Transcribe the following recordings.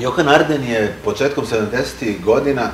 Johan Arden je početkom 70. godina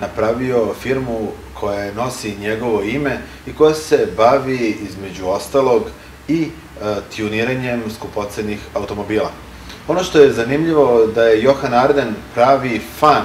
napravio firmu koja nosi njegovo ime i koja se bavi između ostalog i e, tuniranjem skupocenih automobila. Ono što je zanimljivo da je Johan Arden pravi fan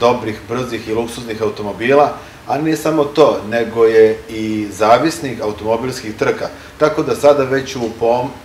dobrih, brzih i luksuznih automobila, a nije samo to, nego je i zavisnik automobilskih trka. Tako da sada već u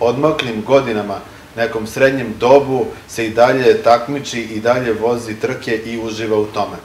odmaklim godinama, nekom srednjem dobu, se i dalje takmiči i dalje vozi trke i uživa u tome.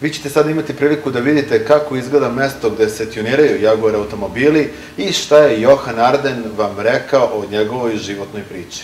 Vi ćete sad imati priliku da vidite kako izgleda mesto gde se tuniraju Jaguar automobili i šta je Johan Arden vam rekao o njegovoj životnoj priči.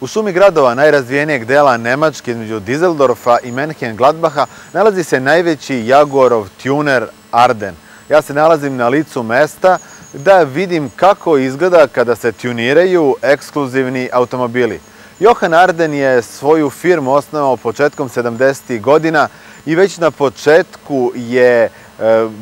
U šumi gradova najrazvijenijeg dela Nemačke između Dizeldorfa i Menchen-Gladbacha nalazi se najveći Jaguarov tuner Arden. Ja se nalazim na licu mesta da vidim kako izgleda kada se tuniraju ekskluzivni automobili. Johan Arden je svoju firmu osnovao početkom 70. godina i već na početku je e,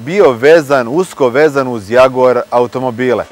bio vezan, usko vezan uz Jaguar automobile.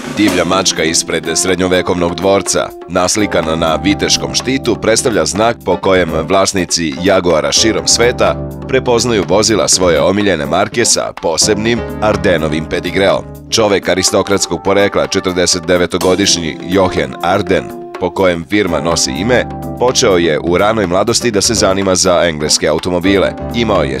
Divlja mačka ispred srednjovekovnog dvorca, naslikana na viteškom štitu, predstavlja znak po kojem vlasnici Jaguara širom sveta prepoznaju vozila svoje omiljene marke sa posebnim Ardenovim pedigreom. Čovek aristokratskog porekla, 49-godišnji Johan Arden, po kojem firma nosi ime, počeo je u ranoj mladosti da se zanima za engleske automobile. Imao je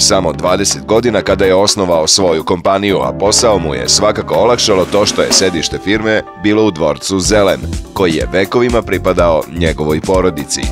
samo 20 godina kada je osnovao svoju kompaniju, a posao mu je svakako olakšalo to što je sedište firme bilo u dvorcu Zelen, koji je vekovima pripadao njegovoj porodici.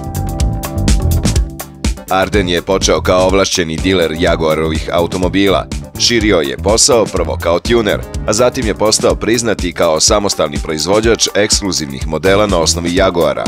Arden je počeo kao ovlašćeni diler Jaguarovih automobila, Širio je posao prvo kao tuner, a zatim je postao priznati kao samostalni proizvođač ekskluzivnih modela na osnovi Jaguara.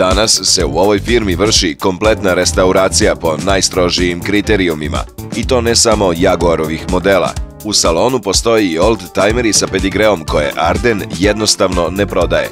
Danas se u ovoj firmi vrši kompletna restauracija po najstrožijim kriterijumima, i to ne samo Jaguarovih modela. U salonu postoji i old-timeri sa pedigreom koje Arden jednostavno ne prodaje.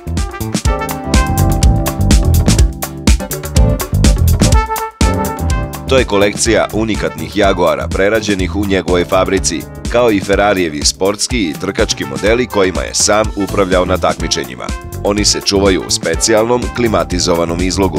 To je kolekcija unikatnih Jaguara prerađenih u njegovoj fabrici, kao i Ferrarijevi sportski i trkački modeli kojima je sam upravljao na takmičenjima. Oni se čuvaju u specijalnom klimatizovanom izlogu.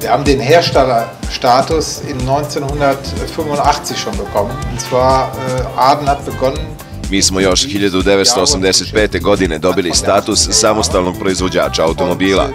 Wir haben den Herstellerstatus in 1985 schon bekommen. Und zwar äh, Aden hat begonnen Mi smo još 1985. godine dobili status samostalnog proizvođača automobila.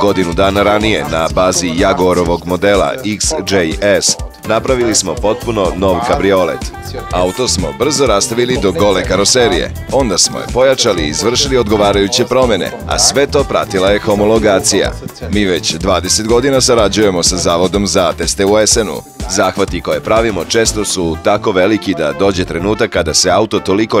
Godinu dana ranije na bazi Jagorovog modela XJS napravili smo potpuno nov kabriolet. Auto smo brzo rastavili do gole karoserije. Onda smo je pojačali i izvršili odgovarajuće promene, a sve to pratila je homologacija. Mi već 20 godina sarađujemo sa Zavodom za teste u Esenu. Zahvati koje pravimo često su tako veliki da dođe trenutak kada se auto toliko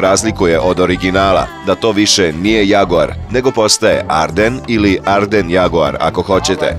razlikuje od originala, da to više nije Jaguar, nego postaje Arden ili Arden Jaguar ako hoćete.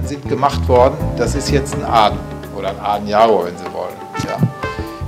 Oder ein Jaguar, wenn Sie wollen. Ja.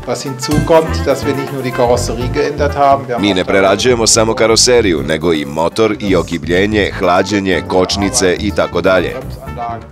Was hinzukommt, dass wir nicht nur die Karosserie geändert haben. Mi ne prerađujemo samo karoseriju, nego i motor i okibljenje, hlađenje, kočnice i tako dalje.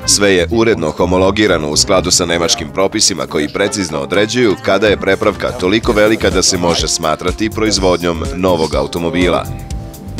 Sve je uredno homologirano u skladu sa nemačkim propisima koji precizno određuju kada je prepravka toliko velika da se može smatrati proizvodnjom novog automobila.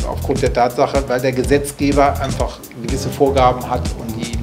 Aufgrund der Tatsache, weil der Gesetzgeber einfach gewisse Vorgaben hat und die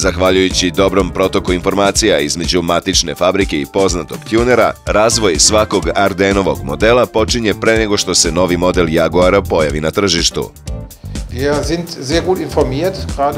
Zahvaljujući dobrom protoku informacija između matične fabrike i poznatog tunera, razvoj svakog Ardenovog modela počinje pre nego što se novi model Jaguara pojavi na tržištu.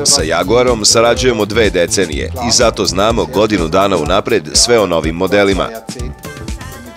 Sa Jaguarom sarađujemo dve decenije i zato znamo godinu dana unapred sve o novim modelima.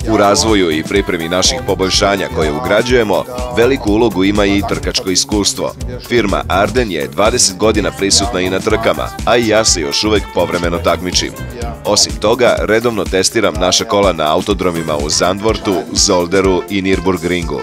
U razvoju i pripremi naših poboljšanja koje ugrađujemo, veliku ulogu ima i trkačko iskustvo. Firma Arden je 20 godina prisutna i na trkama, a i ja se još uvek povremeno takmičim. Osim toga, redovno testiram naša kola na autodromima u Zandvortu, Zolderu i Nürburgringu.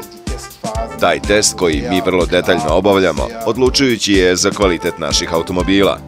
Taj test koji mi vrlo detaljno obavljamo, odlučujući je za kvalitet naših automobila.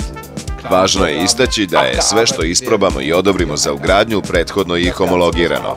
Važno je istaći da je sve što isprobamo i odobrimo za ugradnju prethodno i homologirano.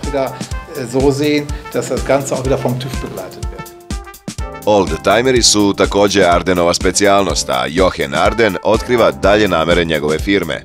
Old-timeri su takođe Ardenova specijalnost, a Jochen Arden otkriva dalje namere njegove firme.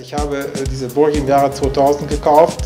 Ich habe diese Burg im Jahre 2000 gekauft.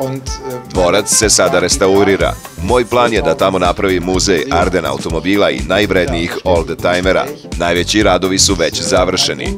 Und, Dvorac se sada restaurira. Moj plan je da tamo napravi muzej Arden automobila i najvrednijih old-timera. Najveći radovi su već završeni.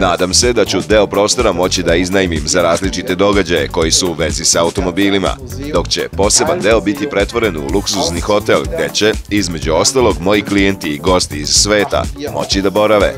Nadam se da ću deo prostora moći da iznajmim za različite događaje koji su u vezi sa automobilima, dok će poseban deo biti pretvoren u luksuzni hotel gde će, između ostalog, moji klijenti i gosti iz sveta moći da borave.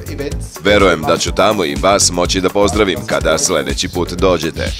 Verujem da ću tamo i vas moći da pozdravim kada sledeći put dođete.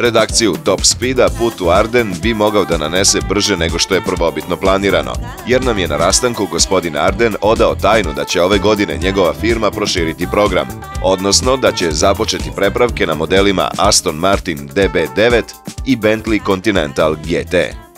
Redakciju Top Speeda put u Arden bi mogao da nanese brže nego što je prvobitno planirano, jer nam je na rastanku gospodin Arden odao tajnu da će ove godine njegova firma proširiti program, odnosno da će započeti prepravke na modelima Aston Martin DB9 i Bentley Continental GT.